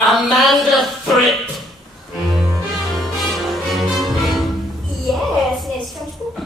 Amanda Thripp. Yes, Miss Trunchbull.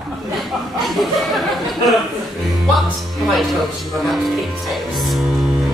What have I told you about pigtails?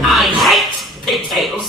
I hate pigtails.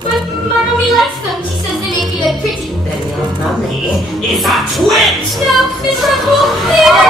But my mummy likes them. She says they make you look pretty. Then your mummy is a twit. No, Miss Trunchbull, leave it